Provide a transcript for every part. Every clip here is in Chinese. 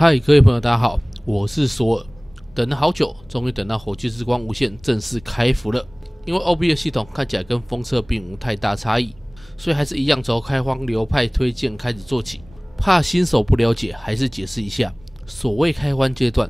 嗨，各位朋友，大家好，我是索尔。等了好久，终于等到火炬之光无限正式开服了。因为 OB 的系统看起来跟风车并无太大差异，所以还是一样从开荒流派推荐开始做起。怕新手不了解，还是解释一下。所谓开荒阶段，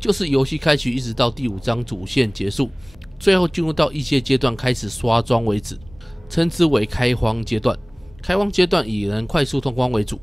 就是游戏开局一直到第五章主线结束，最后进入到一些阶段开始刷装为止，称之为开荒阶段。开荒阶段以能快速通关为主。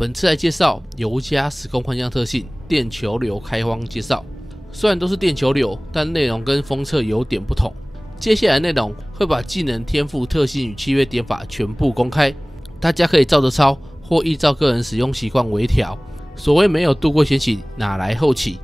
本次来介绍尤加时空幻象特性电球流开荒介绍。虽然都是电球流，但内容跟封测有点不同。接下来内容会把技能、天赋、特性与契约点法全部公开，大家可以照着抄或依照个人使用习惯微调。所谓没有度过前期，哪来后期？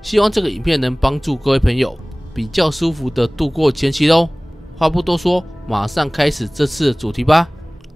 希望这个影片能帮助各位朋友比较舒服的度过前期喽。话不多说，马上开始这次的主题吧。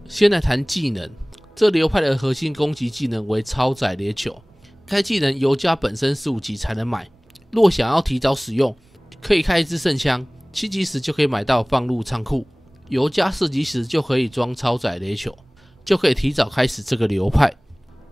先来谈技能，这流派的核心攻击技能为超载猎球。该技能尤加本身十五级才能买，若想要提早使用，可以开一支圣枪，七级时就可以买到放入仓库。尤加四级时就可以装超载猎球，就可以提早开始这个流派。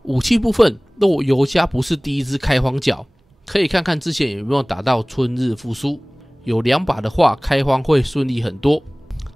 武器部分，若尤加不是第一支开荒角，可以看看之前有没有打到春日复苏，有两把的话，开荒会顺利很多。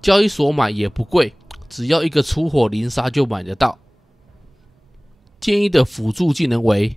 交易所买也不贵。只要一个出火灵杀就买得到。建议的辅助技能为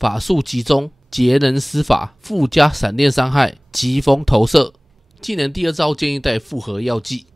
法术集中、节能施法、附加闪电伤害、疾风投射。技能第二招建议带复合药剂。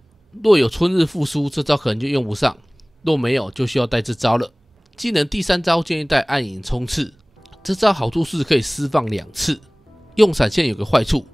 若有春日复苏，这招可能就用不上；若没有，就需要带这招了。技能第三招建议带暗影冲刺。这招好处是可以释放两次。用闪现有个坏处，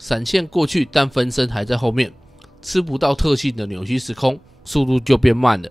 闪现过去但分身还在后面，吃不到特性的扭曲时空。速度就变慢了，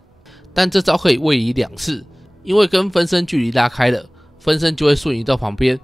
但这招可以位移两次，因为跟分身距离拉开了，分身就会瞬移到旁边，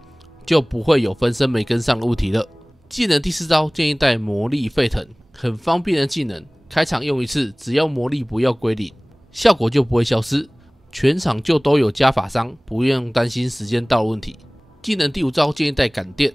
就不会有分身没跟上的问题了。技能第四招建议带魔力沸腾，很方便的技能，开场用一次，只要魔力不要归零，效果就不会消失，全场就都有加法伤，不用担心时间到问题。技能第五招建议带感电，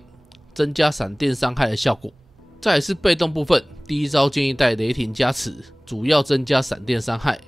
增加闪电伤害的效果。再是被动部分，第一招建议带雷霆加持，主要增加闪电伤害。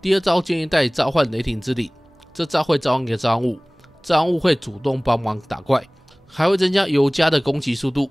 第二招建议带召唤雷霆之力，这招会召唤一个召唤物，召唤物会主动帮忙打怪，还会增加尤加的攻击速度。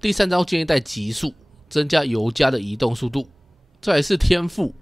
第三招建议带极速，增加尤加的移动速度。再是天赋，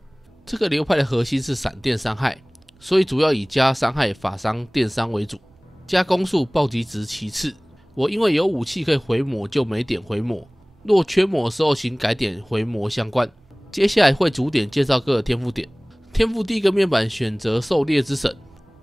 这个流派的核心是闪电伤害，所以主要以加伤害、法伤、电伤为主，加攻速、暴击值其次。我因为有武器可以回魔，就没点回魔。若缺魔的时候，请改点回魔相关。接下来会逐点介绍各个天赋点。天赋第一个面板选择狩猎之神，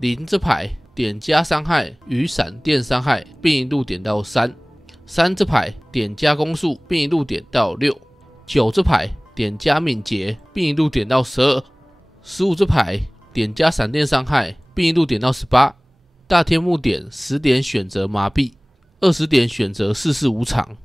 零这排点加伤害与闪电伤害，并一路点到三。三这排点加攻速，并一路点到六。九这排点加敏捷，并一路点到十二。十五这排点加闪电伤害，并一路点到十八。大天幕点十点选择麻痹，二十点选择世事无常。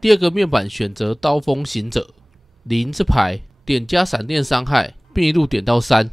第二个面板选择刀锋行者，零这排点加闪电伤害，并一路点到三；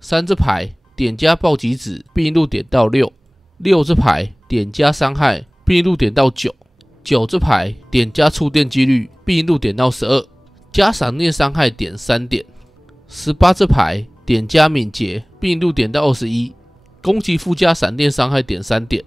三这排点加暴击值，并一路点到六；六这牌点加伤害，并一路点到九；九这牌点加触电几率，并一路点到十二，加闪电伤害点三点；十八这牌点加敏捷，并一路点到二十一，攻击附加闪电伤害点三点。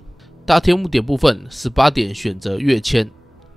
大天幕点部分，十八点选择跃迁。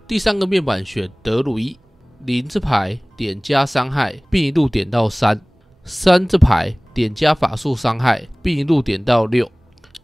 第三个面板选德鲁伊，零这牌点加伤害，并一路点到三；三这牌点加法术伤害，并一路点到六；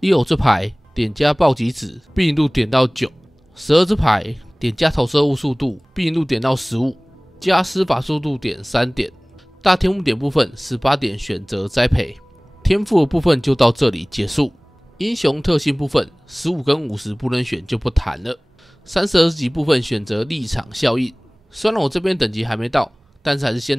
六这牌点加暴击值，并一路点到九；十二这牌点加投射物速度，并一路点到十五；加施法速度点三点。大天幕点部分十八点选择栽培，天赋的部分就到这里结束。英雄特性部分十五跟五十不能选，就不谈了。三十二级部分选择立场效应，虽然我这边等级还没到，但是还是先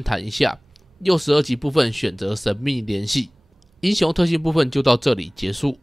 谈一下。六十二级部分选择神秘联系，英雄特性部分就到这里结束。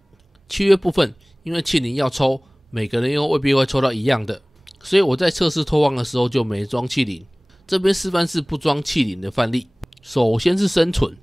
契约部分，因为器灵要抽，每个人又未必会抽到一样的，所以我在测试脱网的时候就没装气灵。这边示范是不装器灵的范例。首先是生存，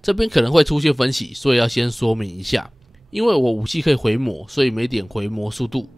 这边可能会出现分歧，所以要先说明一下。因为我武器可以回魔，所以没点回魔速度。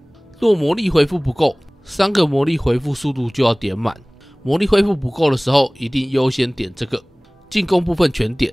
若魔力回复不够，三个魔力回复速度就要点满。魔力恢复不够的时候，一定优先点这个。进攻部分全点，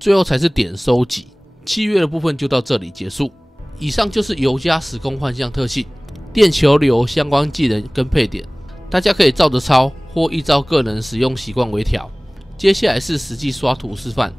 最后才是点收集。契约的部分就到这里结束。以上就是尤加时空幻象特性、电球流相关技能跟配点，大家可以照着抄或依照个人使用习惯微调。接下来是实际刷图示范，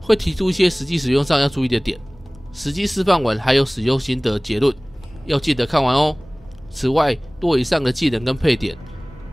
会提出一些实际使用上要注意的点。实际示范完还有使用心得结论，要记得看完哦。此外，多以上的技能跟配点，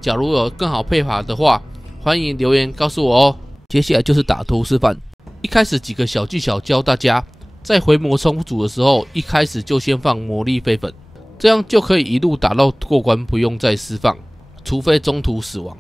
假如有更好配法的话，欢迎留言告诉我哦。接下来就是打图示范，一开始几个小技巧教大家，在回魔冲组的时候，一开始就先放魔力飞粉，这样就可以一路打到过关，不用再释放，除非中途死亡。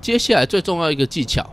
接下来最重要一个技巧。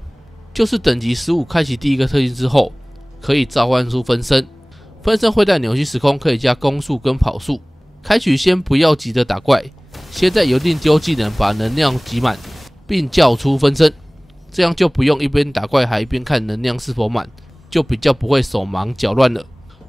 就是等级十五开启第一个特性之后，可以召唤出分身，分身会在扭曲时空，可以加攻速跟跑速。开局先不要急着打怪，先在油定丢技能把能量集满，并叫出分身，这样就不用一边打怪还一边看能量是否满，就比较不会手忙脚乱了。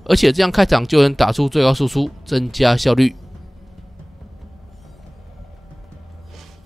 而且这样开场就能打出最高输出，增加效率。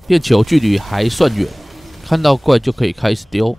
电球距离还算远，看到怪就可以开始丢。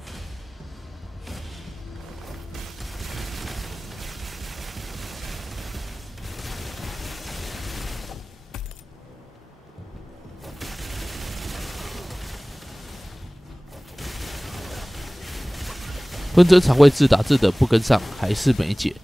分身常会自打自的不跟上，还是没解。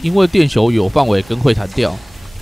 因为电球有范围跟会弹掉，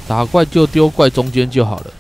打怪就丢怪中间就好了。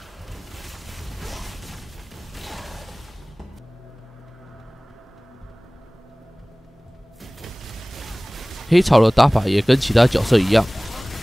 黑草的打法也跟其他角色一样。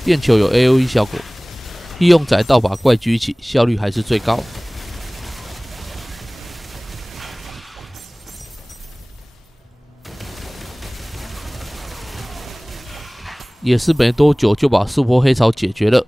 电球有 A O E 效果，利用窄道把怪举起，效率还是最高。也是没多久就把速坡黑潮解决了。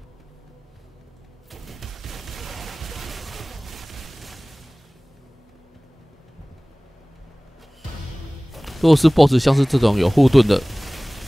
若是 BOSS 像是这种有护盾的，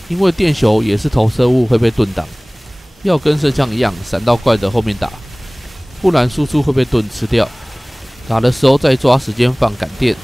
因为电球也是投射物，会被盾挡。要跟圣像一样，闪到怪的后面打，不然输出会被盾吃掉。打的时候再抓时间放感电，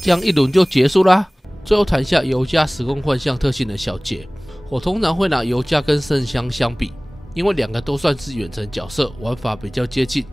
这样一轮就结束啦。最后谈下尤加时空幻象特性的小结，我通常会拿尤加跟圣香相比，因为两个都算是远程角色，玩法比较接近。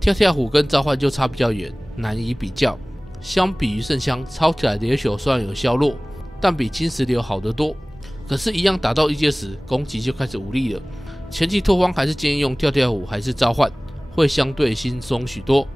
跳跳虎跟召唤就差比较远，难以比较。相比于圣香，抄起来的血虽然有削弱。但比金石流好得多，可是，一样打到一阶时，攻击就开始无力了。前期拓荒还是建议用跳跳虎还是召唤，会相对轻松许多。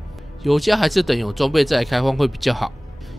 尤加还是等有装备再开荒会比较好。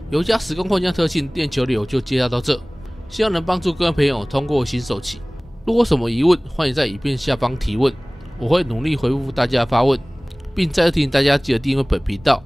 尤加时空幻象特性电球流就介绍到这，希望能帮助各位朋友通过新手期。如果什么疑问，欢迎在影片下方提问，我会努力回复大家发问，并再次提醒大家记得订阅本频道，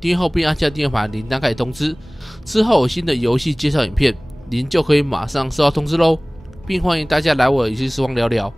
订阅后并按下订阅盘铃铛开通知，之后有新的游戏介绍影片。您就可以马上收到通知喽，并欢迎大家来我游戏时光聊聊，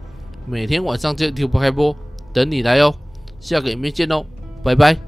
每天晚上就 YouTube 开播，等你来哦。下个影片见喽，拜拜。